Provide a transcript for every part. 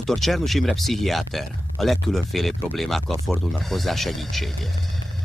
Dr. Csernus Imre pszichiáter. A legkülönfélébb problémákkal fordulnak hozzá segítségért.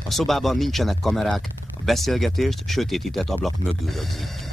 A szobában nincsenek kamerák, a beszélgetést sötétített ablak mögül rögzítjük.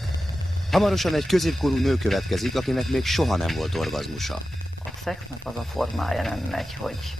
Hamarosan egy középkorú nő következik, akinek még soha nem volt orgazmusa. A szexnek az a formája nem megy, hogy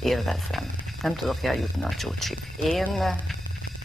élvezem. Nem tudok eljutni a csúcsig. Én,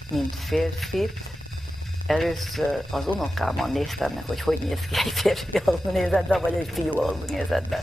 mint férfit, először az unokámmal néztem meg, hogy hogy néz ki egy férfi alulnézetben, vagy egy fiú alulnézetben.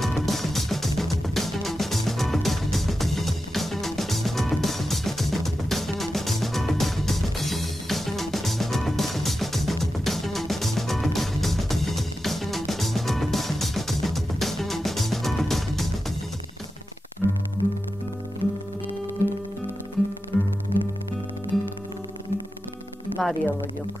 Mária vagyok.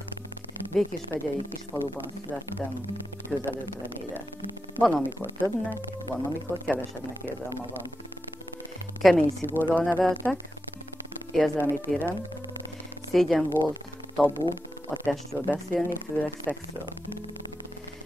Békés megyei kisfaluban születtem közel 50 éve. Van, amikor többnek, van, amikor kevesebbnek érzem magam. Kemény szigorral neveltek, érzelmi téren. Szégyen volt tabu a testről beszélni, főleg szexről.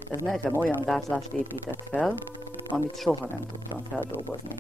Ez nekem olyan gátlást épített fel, amit soha nem tudtam feldolgozni.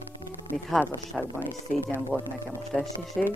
Még házasságban is szégyen volt nekem a testiség,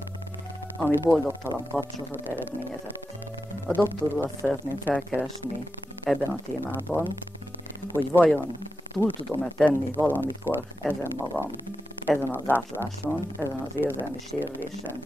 ami boldogtalan kapcsolatot eredményezett. A doktor urat szeretném felkeresni ebben a témában, hogy vajon túl tudom-e tenni valamikor ezen magam, ezen a gátláson, ezen az érzelmi sérülésen,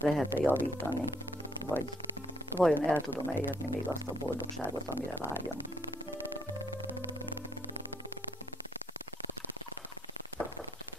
lehet-e javítani, vagy vajon el tudom elérni még azt a boldogságot, amire vágyom.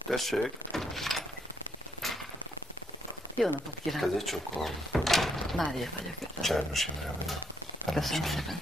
Tessék, Jó napot kívánok! ez egy csokol. Mária vagyok. üdvözlöm. Csernus Imre vagyok. Köszönöm szépen.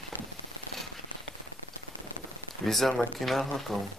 Vízzel megkínálhatom?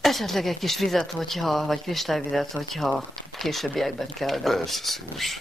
Esetleg egy kis vizet, hogyha, vagy kristályvizet, hogyha későbbiekben kell. De Persze, szíves.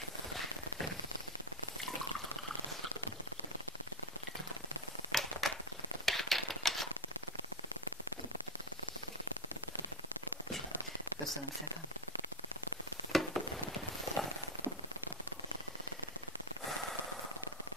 Köszönöm szépen.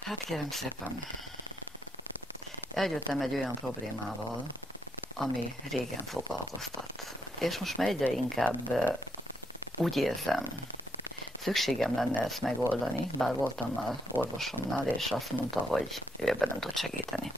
Hát kérem szépen, eljöttem egy olyan problémával, ami régen foglalkoztat. És most már egyre inkább úgy érzem, szükségem lenne ezt megoldani, bár voltam már orvosomnál, és azt mondta, hogy ő ebben nem tud segíteni.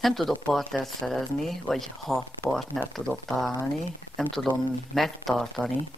Nem tudok partnert szerezni, vagy ha partnert tudok találni, nem tudom megtartani,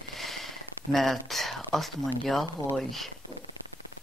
mert azt mondja, hogy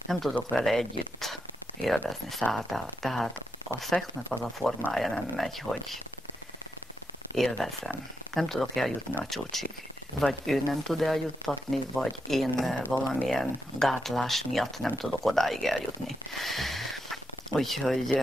nem tudok vele együtt élvezni szálltál. Tehát a szexnek az a formája nem megy, hogy élvezem. Nem tudok eljutni a csúcsig. Vagy ő nem tud eljuttatni, vagy én valamilyen gátlás miatt nem tudok odáig eljutni. Úgyhogy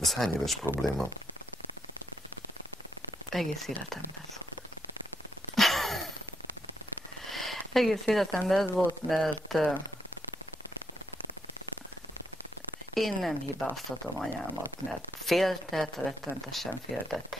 Ez hány éves probléma? egész életemben ez volt. egész életemben ez volt, mert én nem hibáztatom anyámat, mert féltett, rettentesen féltett.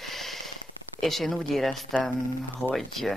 És én úgy éreztem, hogy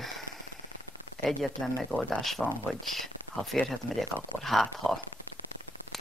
egyetlen megoldás van, hogy ha férhet megyek, akkor hát ha.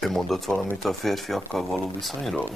Ő mondott valamit a férfiakkal való viszonyról?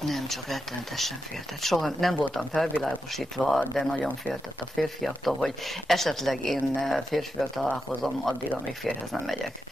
Nem, csak rettenetesen féltett. Soha nem voltam felvilágosítva, de nagyon féltett a férfiaktól, hogy esetleg én férfivel találkozom addig, amíg férhez nem megyek.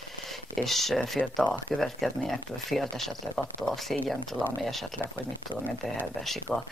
És félt a következményektől, félt esetleg attól a szégyentől, ami esetleg, hogy mit tudom én, teherbe esik a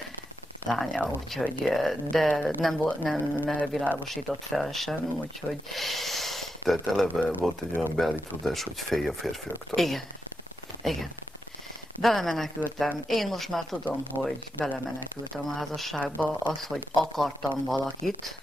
lánya, úgyhogy, de nem, nem világosított fel sem, úgyhogy Tehát eleve volt egy olyan beállítódás, hogy félj a férfiaktól. igen, igen. Belemenekültem. Én most már tudom, hogy belemenekültem a házasságba. Az, hogy akartam valakit,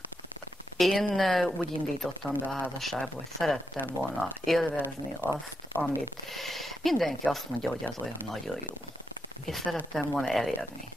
én úgy indítottam be a házasságba, hogy szerettem volna élvezni azt, amit mindenki azt mondja, hogy az olyan nagyon jó. És szerettem volna elérni.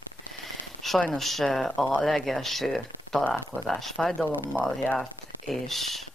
Sajnos a legelső találkozás fájdalommal járt, és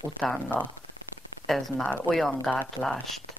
utána ez már olyan gátlást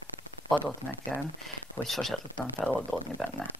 adott nekem, hogy sose tudtam feloldódni benne.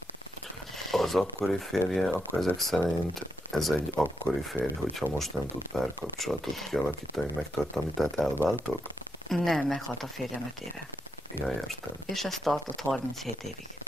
Az akkori férje akkor ezek szerint ez egy akkori férj, hogyha most nem tud párkapcsolatot kialakítani, megtartani, tehát elváltok? Nem, meghalt a férjem öt éve. Ja, értem. És ez tartott 37 évig.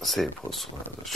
Szép hosszú házas.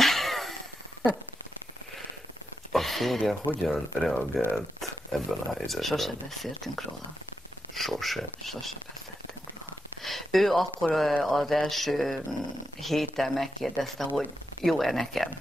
A férje hogyan reagált ebben a helyzetben? Sose beszéltünk róla. Sose. Sose beszéltünk. Ő akkor az első mm, héten megkérdezte, hogy jó-e nekem.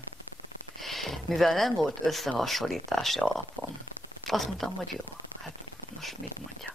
Mivel nem volt összehasonlítási alapom, azt mondtam, hogy jó. Hát most mit mondja?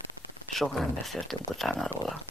Soha nem beszéltünk utána róla.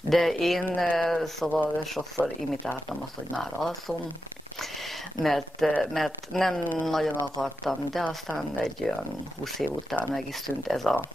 De én szóval sokszor imitáltam azt, hogy már alszom, mert, mert nem nagyon akartam, de aztán egy olyan 20 év után meg is szűnt ez a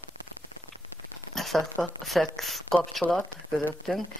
szex, kapcsolat közöttünk,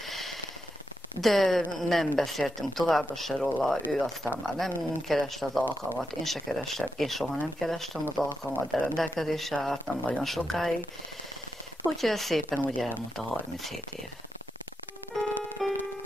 de nem beszéltünk továbbra se róla, ő aztán már nem kereste az alkalmat, én se kerestem, én soha nem kerestem az alkalmat, de rendelkezésre álltam nagyon sokáig, úgyhogy ez szépen úgy elmúlt a 37 év.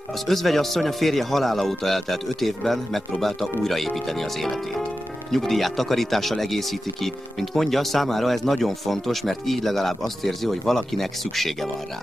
Az özvegyasszony a férje halála óta eltelt öt évben megpróbálta újraépíteni az életét. Nyugdíját takarítással egészíti ki, mint mondja, számára ez nagyon fontos, mert így legalább azt érzi, hogy valakinek szüksége van rá.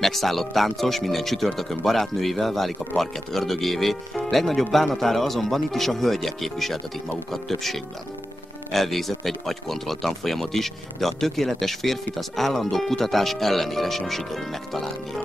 Megszállott táncos, minden csütörtökön barátnőivel válik a parkett ördögévé, legnagyobb bánatára azonban itt is a hölgyek képviseltetik magukat többségben. Elvégzett egy agykontroll tanfolyamot is, de a tökéletes férfit az állandó kutatás ellenére sem sikerül megtalálnia.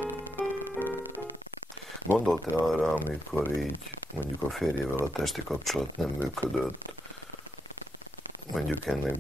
Gondolta arra, amikor így mondjuk a férjével a testi kapcsolat nem működött, mondjuk ennek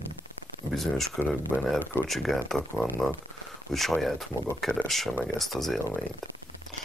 bizonyos körökben erkölcsi gátak vannak, hogy saját maga keresse meg ezt az élményt,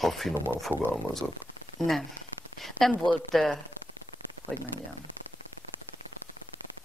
ha finoman fogalmazok. Nem. Nem volt, hogy mondjam,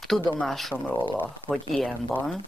tudomásom róla, hogy ilyen van.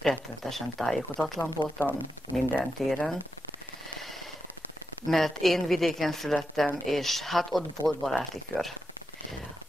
Rettenetesen tájékozatlan voltam minden téren, mert én vidéken születtem, és hát ott volt baráti kör.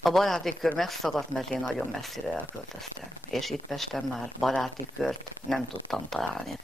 A baráti kör megszakadt, mert én nagyon messzire elköltöztem, és itt Pesten már baráti kört nem tudtam találni.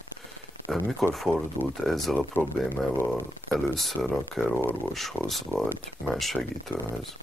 Mikor fordult ezzel a problémával először akár orvoshoz, vagy más segítőhöz?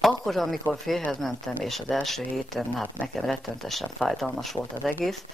Akkor, amikor férhez mentem, és az első héten, hát nekem rettentesen fájdalmas volt az egész,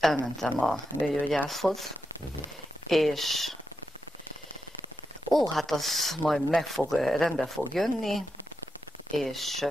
elmentem a nőgyógyászhoz, uh-huh. és ó, hát az majd meg fog, rendbe fog jönni, és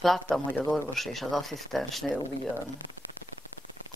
láttam, hogy az orvos és az asszisztensnő úgy jön,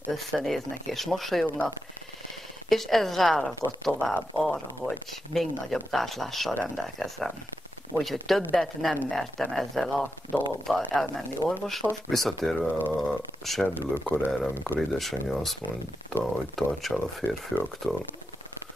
összenéznek és mosolyognak, és ez rárakott tovább arra, hogy még nagyobb gátlással rendelkezzem. Úgyhogy többet nem mertem ezzel a dologgal elmenni orvoshoz. Visszatérve a serdülő korára, amikor édesanyja azt mondta, hogy tartsál a férfiaktól.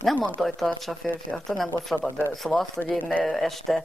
Nem mondta, hogy tartsa a férfiaktól, nem volt szabad. Szóval azt, hogy én este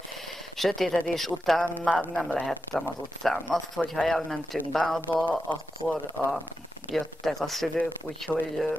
sötétedés után már nem lehettem az utcán. Azt, hogy ha elmentünk bálba, akkor a, jöttek a szülők, úgyhogy ö,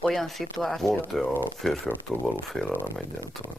olyan szituáció... Volt-e a férfiaktól való félelem egyáltalán?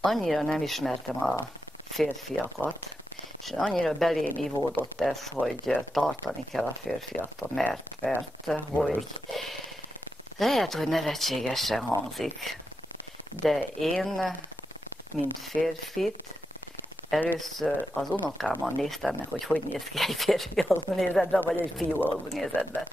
annyira nem ismertem a férfiakat, és annyira belém ivódott ez, hogy tartani kell a férfiaktól, mert, mert, hogy Mert? Lehet, hogy nevetségesen hangzik, de én, mint férfit, először az unokámmal néztem meg, hogy hogy néz ki egy férfi alulnézetben, vagy egy fiú alulnézetben.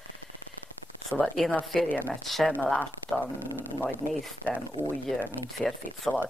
Szóval én a férjemet sem láttam, majd néztem úgy, mint férfit. Szóval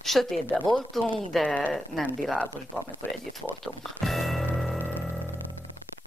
sötétben voltunk, de nem világosban, amikor együtt voltunk.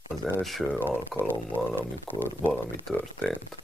Az első alkalommal, amikor valami történt,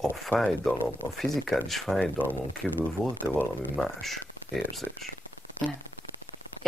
a fájdalom, a fizikális fájdalmon kívül volt-e valami más érzés? Nem.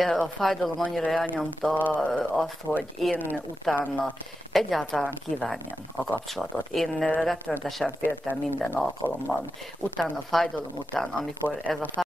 A fájdalom annyira elnyomta azt, hogy én utána egyáltalán kívánjam a kapcsolatot. Én rettenetesen féltem minden alkalommal. Utána fájdalom után, amikor ez a fájdalom